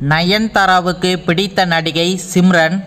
நயன்தாராவுக்கு பிடித்த நடிகை சிம்ரன்.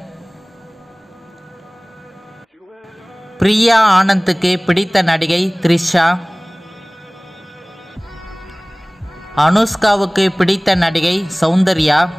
பிரியா ஆனந்துக்கு பிடித்த நடிகை த்ரிஷா. அனுஷ்காவுக்கு பிடித்த நடிகை சௌந்தர்யா.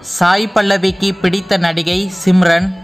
சாய் பல்லவிக்கு பிடித்த நடிகை சிம்ரன்.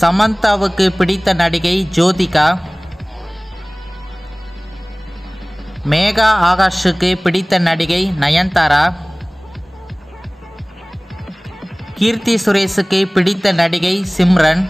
சமந்தாவுக்கு பிடித்த நடிகை ஜோதிகா. மேகா ஆகாஷுக்கு பிடித்த நடிகை நயன்தாரா? கீர்த்தி சுரேஷுக்கு பிடித்த நடிகை சிம்ரன்.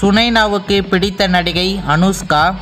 சுனைனாவுக்கு பிடித்த நடிகை அனுஷ்கா.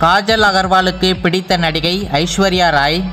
காஜல் அகர்வாலுக்கு பிடித்த நடிகை ஐஸ்வர்யா ராய்.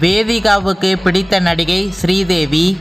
வேதிகாவுக்கு பிடித்த நடிகை ஸ்ரீதேவி.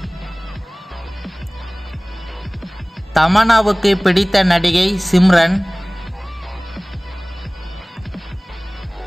தமனாவுக்கு பிடித்த நடிகை சிம்ரன்.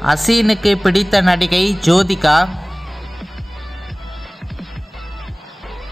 அசீனுக்கு பிடித்த நடிகை ஜோதிகா.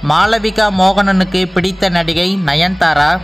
மாளவிகா மோகனனுக்கு பிடித்த நடிகை நயன்தாரா.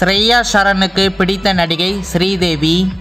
ஸ்ரேயா சரணுக்கு பிடித்த நடிகை ஸ்ரீதேவி.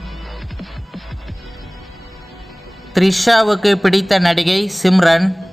த்ரிஷாவுக்கு பிடித்த நடிகை சிம்ரன்.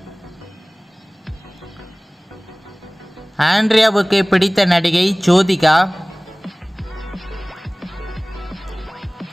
ஆண்ட்ரியாவுக்கு பிடித்த நடிகை ஜோதிகா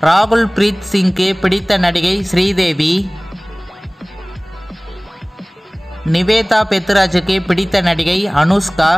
ராகுல் பிரீத் சிங்க்கு பிடித்த நடிகை ஸ்ரீதேவி நிவேதா பெத்ராஜுக்கு பிடித்த நடிகை அனுஷ்கா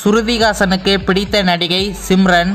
சுருதிகாசனுக்கு பிடித்த நடிகை சிம்ரன்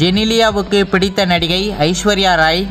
ஜெனிலியாவுக்கு பிடித்த நடிகை ஐஸ்வர்யா ராய்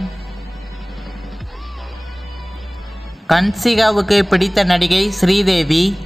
கன்சிகாவுக்கு பிடித்த நடிகை ஸ்ரீதேவி.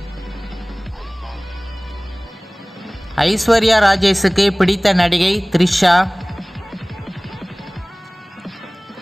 ஐஸ்வர்யா ராஜேஷுக்கு பிடித்த நடிகை த்ரிஷா.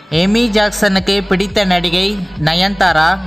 எமி ஜாக்சனுக்கு பிடித்த நடிகை நயன்தாரா.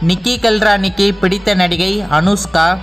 நிக்கி கல்ராணிக்கு பிடித்த நடிகை அனுஷ்கா.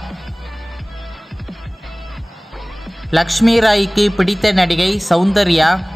லக்ஷ்மி ராய்க்கு பிடித்த நடிகை சௌந்தர்யா.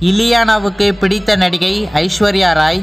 இலியானாவுக்கு பிடித்த நடிகை ஐஸ்வர்யா ராய்.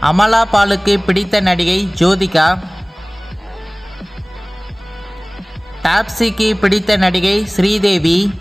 அமலா பாலுக்கு பிடித்த நடிகை ஜோதிகா. டாப்ஸிக்கு பிடித்த நடிகை ஸ்ரீதேவி.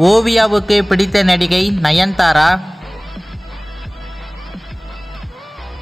ஓவியாவுக்கு பிடித்த நடிகை நயன்தாரா.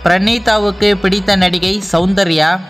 பிரணீதாவுக்கு பிடித்த நடிகை சௌந்தர்யா.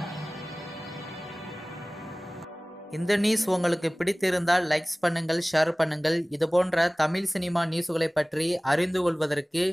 இந்த நியூஸ் உங்களுக்கு பிடித்திருந்தால் லைக்ஸ் பண்ணுங்கள் ஷேர் பண்ணுங்கள். இது போன்ற தமிழ் சினிமா நியூஸ்களை பற்றி அறிந்து கொள்வதற்கு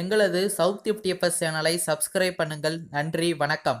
எங்களது சவுத் டிப்டிஎஃப்எஸ் சேனலை சப்ஸ்கிரைப் பண்ணுங்கள். நன்றி வணக்கம்.